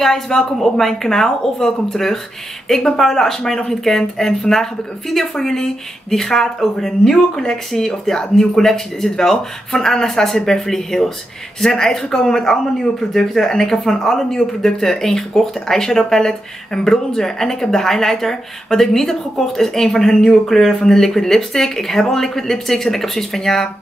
guys, welkom op mijn kanaal of welkom terug. Ik ben Paula als je mij nog niet kent en vandaag heb ik een video voor jullie die gaat over de nieuwe collectie, of ja, de nieuwe collectie is het wel, van Anastasia Beverly Hills. Ze zijn uitgekomen met allemaal nieuwe producten en ik heb van alle nieuwe producten één gekocht, de eyeshadow palette, een bronzer en ik heb de highlighter. Wat ik niet heb gekocht is een van hun nieuwe kleuren van de liquid lipstick. Ik heb al liquid lipsticks en ik heb zoiets van ja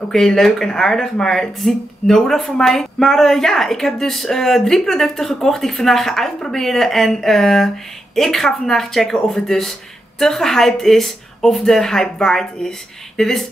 oké, leuk en aardig, maar het is niet nodig voor mij. Maar uh, ja, ik heb dus uh, drie producten gekocht die ik vandaag ga uitproberen. En uh, ik ga vandaag checken of het dus te gehyped is of de hype waard is. Dit is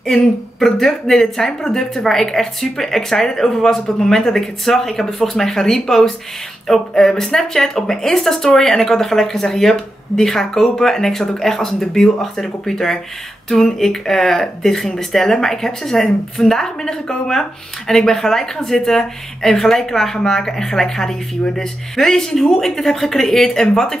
in product, nee, dit zijn producten waar ik echt super excited over was op het moment dat ik het zag. Ik heb het volgens mij gerepost op mijn Snapchat, op mijn Insta story. En ik had er gelijk gezegd, jup, die ga ik kopen. En ik zat ook echt als een debiel achter de computer toen ik uh, dit ging bestellen. Maar ik heb ze zijn vandaag binnengekomen. En ik ben gelijk gaan zitten en gelijk klaar gaan maken en gelijk gaan reviewen. Dus wil je zien hoe ik dit heb gecreëerd en wat ik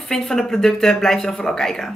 vind van de producten, blijf dan vooral kijken.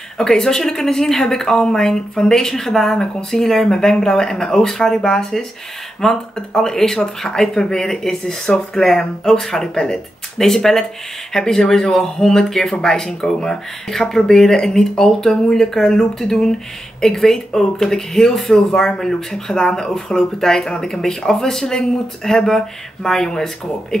Oké, zoals jullie kunnen zien heb ik al mijn foundation gedaan, mijn concealer, mijn wenkbrauwen en mijn oogschaduwbasis. Want het allereerste wat we gaan uitproberen is de Soft Glam oogschaduwpalette. Deze palette heb je sowieso al 100 keer voorbij zien komen. Ik ga proberen een niet al te moeilijke look te doen. Ik weet ook dat ik heel veel warme looks heb gedaan de afgelopen tijd. En dat ik een beetje afwisseling moet hebben. Maar jongens, kom op. Ik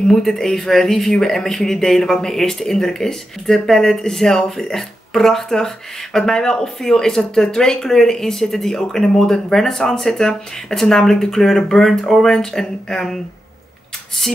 moet dit even reviewen en met jullie delen wat mijn eerste indruk is. De palette zelf is echt prachtig. Wat mij wel opviel is dat er twee kleuren in zitten die ook in de Modern Renaissance zitten. Het zijn namelijk de kleuren Burnt Orange en um,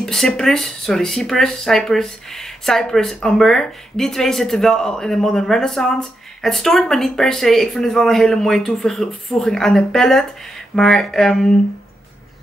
Cyprus. Sorry, Cyprus. Cyprus. Cyprus Amber. Die twee zitten wel al in de Modern Renaissance. Het stoort me niet per se. Ik vind het wel een hele mooie toevoeging aan de palette. Maar um,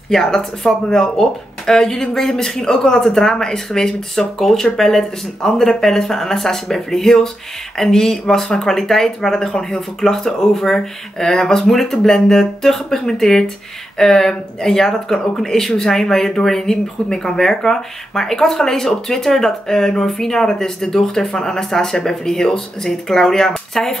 ja, dat valt me wel op. Uh, jullie weten misschien ook wel dat er drama is geweest met de Subculture palette. Het is een andere palette van Anastasia Beverly Hills. En die was van kwaliteit. Waar er gewoon heel veel klachten over. Uh, hij was moeilijk te blenden. Te gepigmenteerd. Uh, en ja, dat kan ook een issue zijn waardoor je niet goed mee kan werken. Maar ik had gelezen op Twitter dat Norvina, dat is de dochter van Anastasia Beverly Hills. Ze heet Claudia. Zij heeft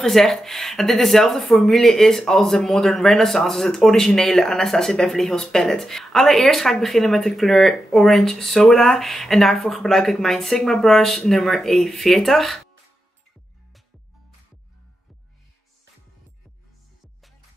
gezegd dat dit dezelfde formule is als de Modern Renaissance. Dus het originele Anastasia Beverly Hills palette. Allereerst ga ik beginnen met de kleur Orange Sola. En daarvoor gebruik ik mijn Sigma brush nummer E40.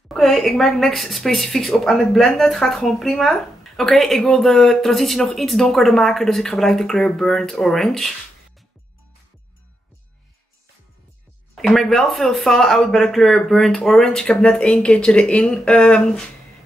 Oké, ik merk niks specifieks op aan het blenden. Het gaat gewoon prima. Oké, ik wil de transitie nog iets donkerder maken. Dus ik gebruik de kleur Burnt Orange. Ik merk wel veel fallout bij de kleur Burnt Orange. Ik heb net één keertje erin um,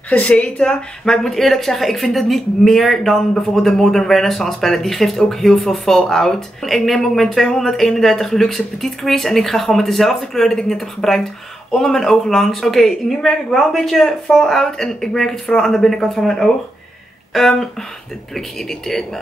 gezeten. Maar ik moet eerlijk zeggen, ik vind het niet meer dan bijvoorbeeld de Modern Renaissance palette. Die geeft ook heel veel fallout. Ik neem ook mijn 231 Luxe Petite Crease. En ik ga gewoon met dezelfde kleur die ik net heb gebruikt onder mijn oog langs. Oké, nu merk ik wel een beetje fallout. En ik merk het vooral aan de binnenkant van mijn oog. Um, dit plukje irriteert me.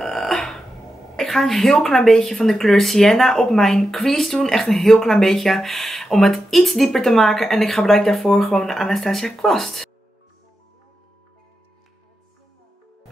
Ik ga een heel klein beetje van de kleur Sienna op mijn crease doen. Echt een heel klein beetje. Om het iets dieper te maken. En ik gebruik daarvoor gewoon de Anastasia kwast.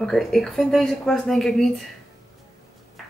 Oké, ik vind deze kwast denk ik niet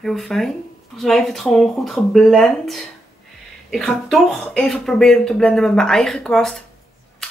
heel fijn. Volgens mij heeft het gewoon goed geblend. Ik ga toch even proberen te blenden met mijn eigen kwast.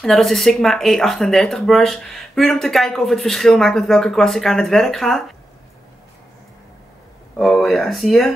En dat is de Sigma E38 brush. Puur om te kijken of het verschil maakt met welke kwast ik aan het werk ga. Oh ja, zie je?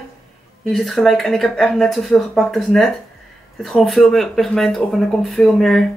Hier zit gelijk, en ik heb echt net zoveel gepakt als net. Er zit gewoon veel meer pigment op en er komt veel meer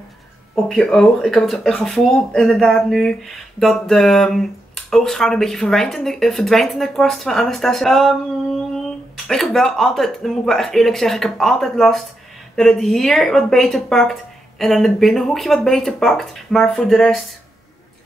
op je oog. Ik heb het gevoel inderdaad nu dat de um, oogschaduw een beetje verdwijnt in de, uh, verdwijnt in de kwast van Anastasia. Um, ik heb wel altijd, dan moet ik wel echt eerlijk zeggen, ik heb altijd last dat het hier wat beter pakt. En dan het binnenhoekje wat beter pakt. Maar voor de rest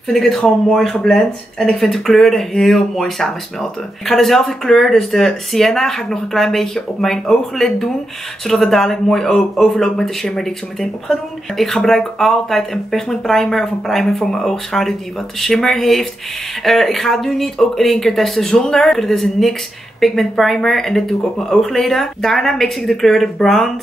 vind ik het gewoon mooi geblend. En ik vind de kleuren heel mooi samensmelten. Ik ga dezelfde kleur, dus de Sienna, ga ik nog een klein beetje op mijn ooglid doen. Zodat het dadelijk mooi overloopt met de shimmer die ik zo meteen op ga doen. Ik gebruik altijd een pigment primer of een primer voor mijn oogschaduw die wat shimmer heeft. Uh, ik ga het nu niet ook in één keer testen zonder. Dit is een NYX pigment primer en dit doe ik op mijn oogleden. Daarna mix ik de kleuren brown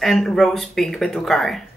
en rose pink met elkaar.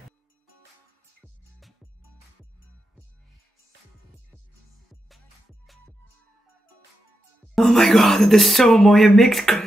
Oh my god, het is zo'n mooie mixkleur.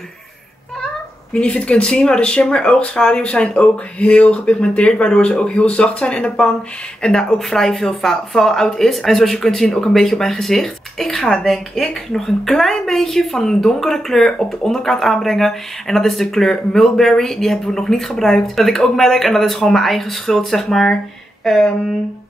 weet niet of je het kunt zien, maar de shimmer oogschaduwen zijn ook heel gepigmenteerd. Waardoor ze ook heel zacht zijn in de pan. En daar ook vrij veel fallout is. En zoals je kunt zien ook een beetje op mijn gezicht. Ik ga denk ik nog een klein beetje van een donkere kleur op de onderkant aanbrengen. En dat is de kleur Mulberry. Die hebben we nog niet gebruikt. Dat ik ook merk, en dat is gewoon mijn eigen schuld zeg maar... Um,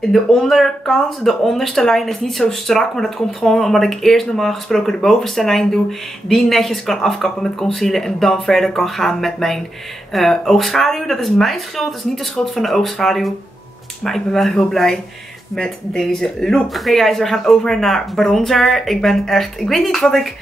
de onderkant, de onderste lijn is niet zo strak. Maar dat komt gewoon omdat ik eerst normaal gesproken de bovenste lijn doe. Die netjes kan afkappen met concealer. En dan verder kan gaan met mijn uh, oogschaduw. Dat is mijn schuld. Dat is niet de schuld van de oogschaduw. Maar ik ben wel heel blij met deze look. Oké okay guys, we gaan over naar bronzer. Ik ben echt, ik weet niet wat ik,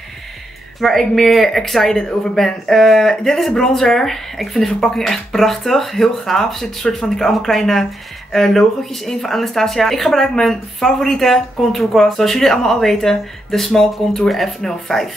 waar ik meer excited over ben. Uh, dit is de bronzer. Ik vind de verpakking echt prachtig. Heel gaaf. Er zitten een soort van allemaal kleine uh, in van Anastasia. Ik gebruik mijn favoriete contour kwast. Zoals jullie allemaal al weten. De Small Contour F05. Okay,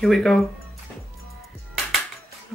here we go.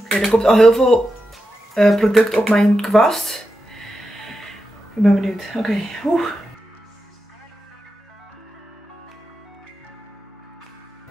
Oké, er komt al heel veel uh, product op mijn kwast. Ik ben benieuwd. Oké, okay.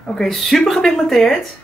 Oké, super gepigmenteerd.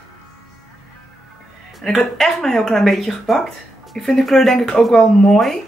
En ik had echt maar een heel klein beetje gepakt. Ik vind de kleur denk ik ook wel mooi.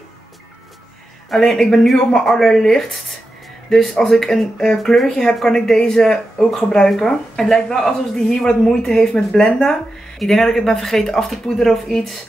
Alleen ik ben nu op mijn allerlichtst. Dus als ik een uh, kleurtje heb, kan ik deze ook gebruiken. Het lijkt wel alsof die hier wat moeite heeft met blenden. Ik denk dat ik het ben vergeten af te poederen of iets.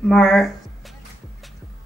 Maar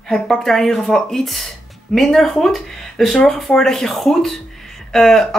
hij pakt daar in ieder geval iets minder goed. Dus zorg ervoor dat je goed uh,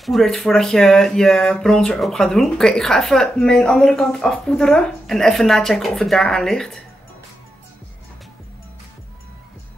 afpoedert voordat je je bronzer op gaat doen. Oké, ik ga even mijn andere kant afpoederen. En even nachecken of het daaraan ligt.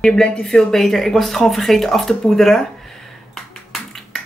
Hier blendt hij veel beter. Ik was het gewoon vergeten af te poederen.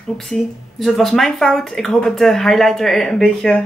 Oepsie. Dus dat was mijn fout. Ik hoop dat de highlighter een beetje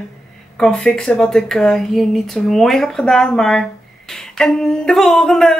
kan fixen wat ik uh, hier niet zo mooi heb gedaan. Maar... En de volgende.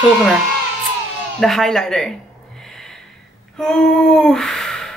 Volgende. De highlighter. Oeh.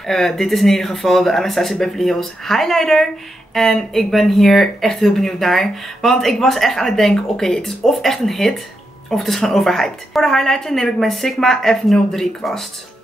Uh, dit is in ieder geval de Anastasia Beverly Hills highlighter. En ik ben hier echt heel benieuwd naar. Want ik was echt aan het denken, oké, het is of echt een hit. Of het is gewoon overhyped. Voor de highlighter neem ik mijn Sigma F03 kwast.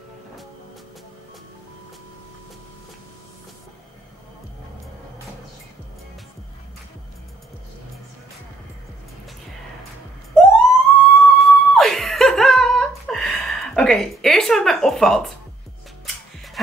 Oké, eerst wat mij opvalt.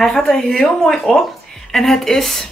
Hij gaat er heel mooi op. En het is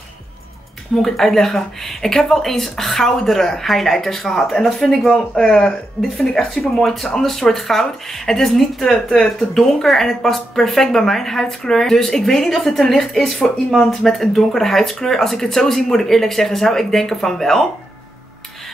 moet ik het uitleggen? Ik heb wel eens goudere highlighters gehad. En dat vind ik wel, uh, dit vind ik echt super mooi. Het is een ander soort goud. Het is niet te, te, te donker en het past perfect bij mijn huidskleur. Dus ik weet niet of dit te licht is voor iemand met een donkere huidskleur. Als ik het zo zie moet ik eerlijk zeggen, zou ik denken van wel.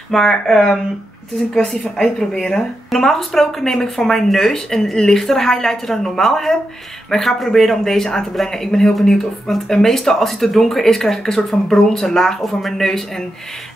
Maar um, het is een kwestie van uitproberen. Normaal gesproken neem ik voor mijn neus een lichtere highlighter dan ik normaal heb. Maar ik ga proberen om deze aan te brengen. Ik ben heel benieuwd of... Want uh, meestal als hij te donker is krijg ik een soort van bronzen laag over mijn neus. En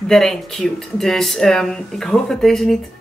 that ain't cute. Dus um, ik hoop dat deze niet...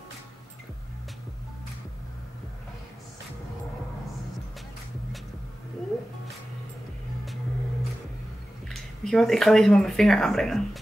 Weet je wat? Ik ga deze met mijn vinger aanbrengen.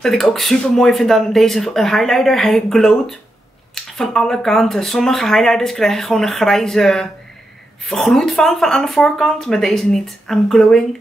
Wat ik ook super mooi vind aan deze eh, highlighter. Hij glowt van alle kanten. Sommige highlighters krijgen gewoon een grijze gloed van, van aan de voorkant. Maar deze niet. I'm glowing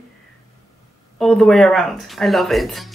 all the way around. I love it.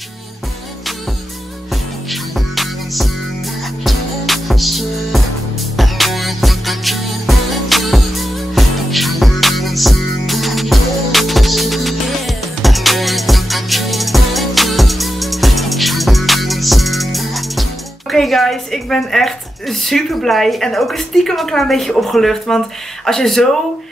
Oké guys, ik ben echt super blij en ook een stiekem een klein beetje opgelucht. Want als je zo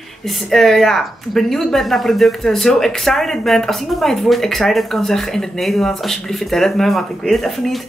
uh, ja, benieuwd bent naar producten, zo excited bent. Als iemand mij het woord excited kan zeggen in het Nederlands, alsjeblieft vertel het me, want ik weet het even niet.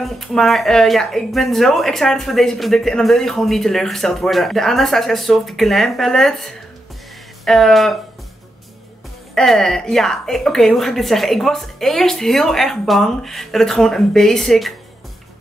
Um, maar uh, ja, ik ben zo excited voor deze producten en dan wil je gewoon niet teleurgesteld worden. De Anastasia Soft Glam Palette. Uh, uh, ja, oké, hoe ga ik dit zeggen? Ik was eerst heel erg bang dat het gewoon een basic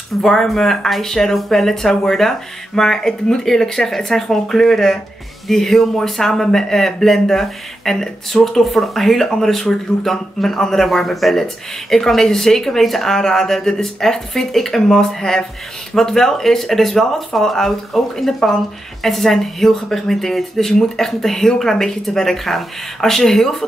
warme eyeshadow palette zou worden. Maar ik moet eerlijk zeggen, het zijn gewoon kleuren die heel mooi samen uh, blenden. En het zorgt toch voor een hele andere soort look dan mijn andere warme palette. Ik kan deze zeker weten aanraden. Dit is echt, vind ik, een must have. Wat wel is, er is wel wat fallout, ook in de pan. En ze zijn heel gepigmenteerd. Dus je moet echt met een heel klein beetje te werk gaan. Als je heel veel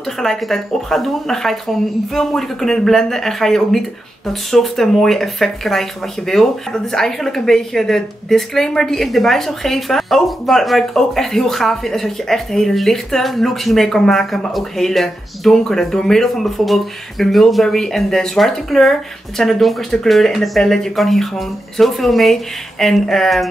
tegelijkertijd op gaat doen, dan ga je het gewoon veel moeilijker kunnen blenden. En ga je ook niet dat softe, mooie effect krijgen wat je wil. Dat is eigenlijk een beetje de disclaimer die ik erbij zou geven. Ook waar, waar ik ook echt heel gaaf vind, is dat je echt hele lichte looks hiermee kan maken. Maar ook hele donkere. Door middel van bijvoorbeeld de mulberry en de zwarte kleur. Dat zijn de donkerste kleuren in de palette. Je kan hier gewoon zoveel mee. En uh,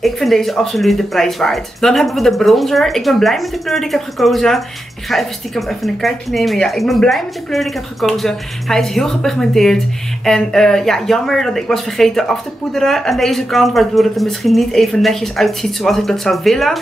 ik vind deze absoluut de prijs waard. Dan hebben we de bronzer. Ik ben blij met de kleur die ik heb gekozen. Ik ga even stiekem even een kijkje nemen. Ja, ik ben blij met de kleur die ik heb gekozen. Hij is heel gepigmenteerd. En uh, ja, jammer dat ik was vergeten af te poederen aan deze kant. Waardoor het er misschien niet even netjes uitziet zoals ik dat zou willen.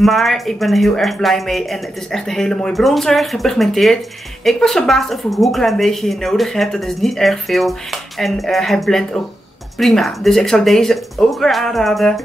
Maar ik ben er heel erg blij mee. En het is echt een hele mooie bronzer. Gepigmenteerd. Ik was verbaasd over hoe klein beetje je nodig hebt. Dat is niet erg veel. En uh, hij blendt ook prima. Dus ik zou deze ook weer aanraden.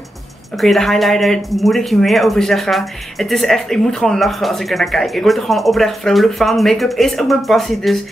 Oké, de highlighter moet ik je meer over zeggen. Het is echt, ik moet gewoon lachen als ik er naar kijk. Ik word er gewoon oprecht vrolijk van. Make-up is ook mijn passie, dus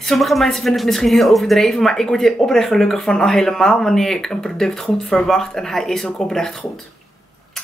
sommige mensen vinden het misschien heel overdreven. Maar ik word hier oprecht gelukkig van al helemaal wanneer ik een product goed verwacht. En hij is ook oprecht goed.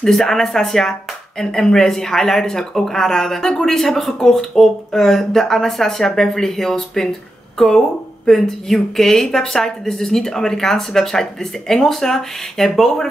Dus de Anastasia en Emrazy highlighter zou ik ook aanraden. De goodies hebben gekocht op uh, de AnastasiaBeverlyHills.co .uk website. Dit is dus niet de Amerikaanse website, dit is de Engelse. Hebt boven de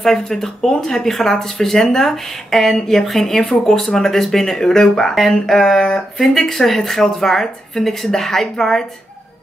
25 eh, pond heb je gratis verzenden. En je hebt geen invoerkosten, want dat is binnen Europa. En uh, vind ik ze het geld waard? Vind ik ze de hype waard?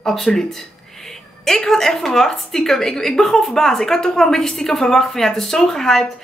Absoluut. Ik had echt verwacht, stiekem, ik, ik ben gewoon verbaasd. Ik had toch wel een beetje stiekem verwacht van ja, het is zo gehyped.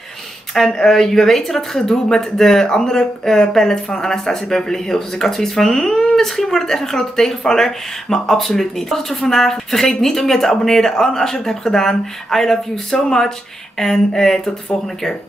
En uh, we weten dat gedoe met de andere uh, palette van Anastasia Beverly Hills. Dus ik had zoiets van, mm, misschien wordt het echt een grote tegenvaller. Maar absoluut niet. Dat was het voor vandaag. Vergeet niet om je te abonneren als je het hebt gedaan. I love you so much. En uh, tot de volgende keer.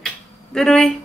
Doei doei!